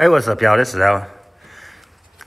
Hey, what's up, y'all? This is Allen.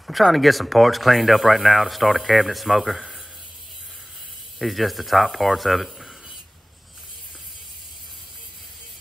I'm trying to get some parts cleaned up right now to start a cabinet smoker. These just the top parts of it.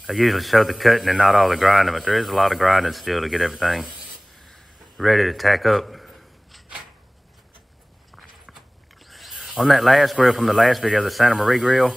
I usually show the cutting and not all the grinding, but there is a lot of grinding still to get everything ready to tack up. On that last grill from the last video, the Santa Maria grill,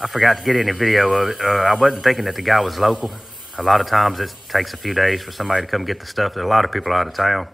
I forgot to get any video of it. Uh, I wasn't thinking that the guy was local. A lot of times it takes a few days for somebody to come get the stuff. There a lot of people out of town.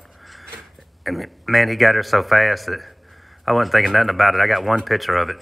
And man, he got here so fast that I wasn't thinking nothing about it. I got one picture of it.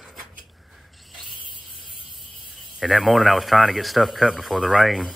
And that morning I was trying to get stuff cut before the rain.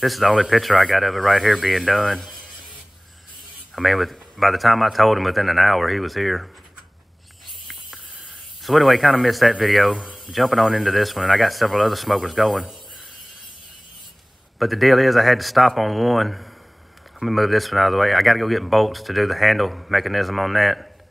This is the only picture I got of it right here being done. I mean, with by the time I told him within an hour, he was here. So anyway, kind of missed that video. Jumping on into this one, and I got several other smokers going. But the deal is I had to stop on one. Let me move this one out of the way. I got to go get bolts to do the handle mechanism on that.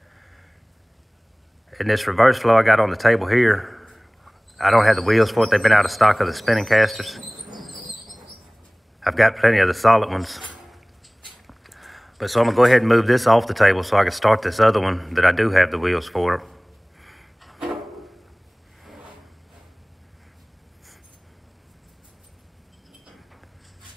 And this reverse flow I got on the table here, I don't have the wheels for it. They've been out of stock of the spinning casters. I've got plenty of the solid ones. But so I'm gonna go ahead and move this off the table so I can start this other one that I do have the wheels for.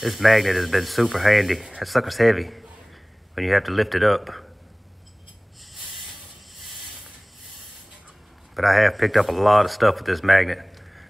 This magnet has been super handy. That sucker's heavy when you have to lift it up. But I have picked up a lot of stuff with this magnet.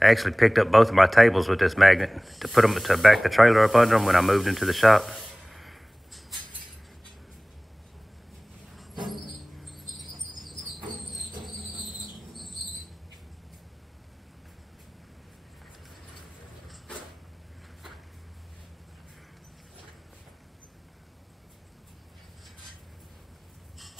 I actually picked up both of my tables with this magnet to put them to back the trailer up under them when I moved into the shop.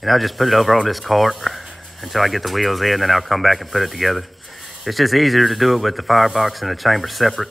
And I'll just put it over on this cart until I get the wheels in, then I'll come back and put it together. It's just easier to do it with the firebox and the chamber separate.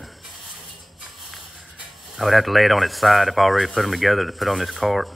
I would have to lay it on its side if I already put them together to put on this cart.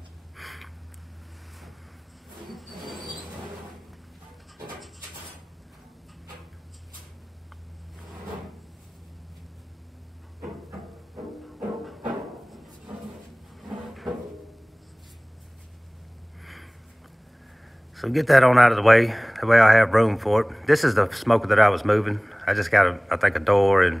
So get that on out of the way. That way I have room for it. This is the smoker that I was moving. I just got, a, I think, a door and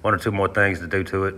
one or two more things to do to it.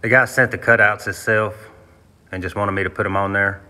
The guy sent the cutouts himself and just wanted me to put them on there.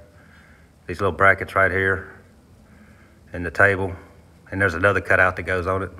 These little brackets right here and the table. And there's another cutout that goes on it.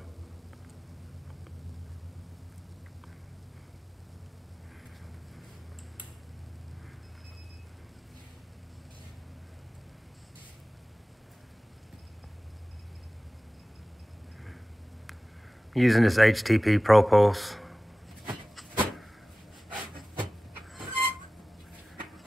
Using this HTP ProPulse.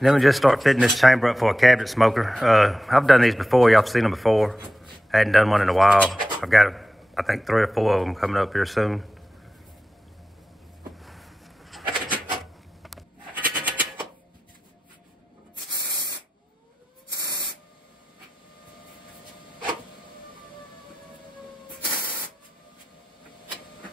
then we just start fitting this chamber up for a cabinet smoker. Uh, I've done these before, y'all have seen them before. I hadn't done one in a while. I've got, I think, three or four of them coming up here soon.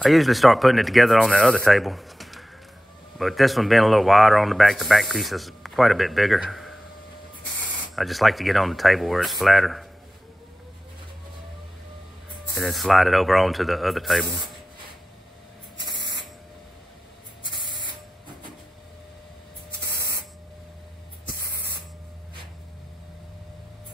I usually start putting it together on the other table. But this one being a little wider on the back, the back piece is quite a bit bigger. I just like to get on the table where it's flatter. And then slide it over onto the other table.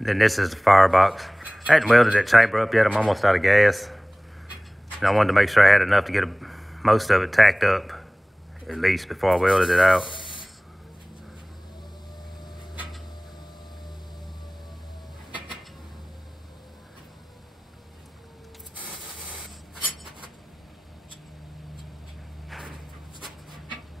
Then this is the firebox. I hadn't welded that chamber up yet. I'm almost out of gas. And I wanted to make sure I had enough to get a, most of it tacked up, at least before I welded it out.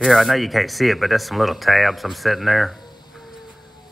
Here, I know you can't see it, but that's some little tabs I'm sitting there.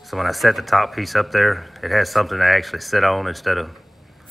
So when I set the top piece up there, it has something to actually sit on instead of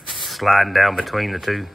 sliding down between the two.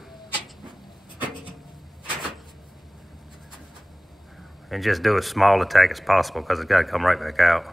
And just do as small a as possible because it's got to come right back out.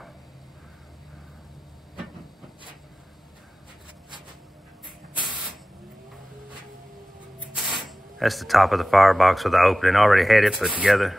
That's the top of the firebox with the opening. I already had it put together.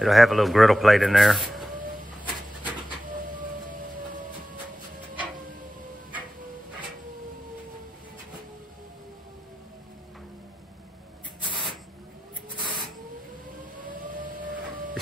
It'll have a little griddle plate in there.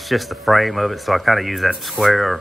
It's just the frame of it, so I kind of use that square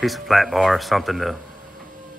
piece of flat bar or something to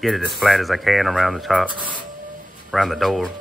get it as flat as I can around the top, around the door.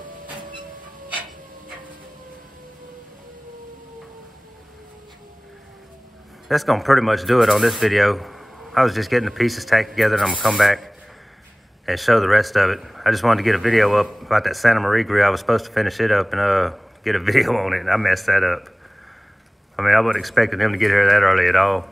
That's gonna pretty much do it on this video. I was just getting the pieces tacked together and I'm gonna come back and show the rest of it. I just wanted to get a video up about that Santa Maria grill. I was supposed to finish it up and uh, get a video on it and I messed that up. I mean, I wasn't expecting them to get here that early at all.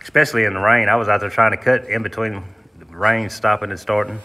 Especially in the rain. I was out there trying to cut in between the rain stopping and starting.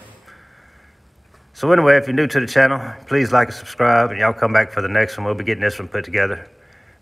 So anyway, if you're new to the channel, please like and subscribe and y'all come back for the next one. We'll be getting this one put together.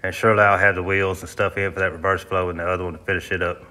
And surely I'll have the wheels and stuff in for that reverse flow and the other one to finish it up.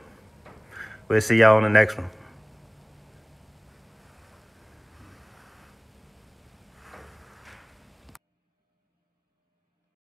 We'll see y'all on the next one.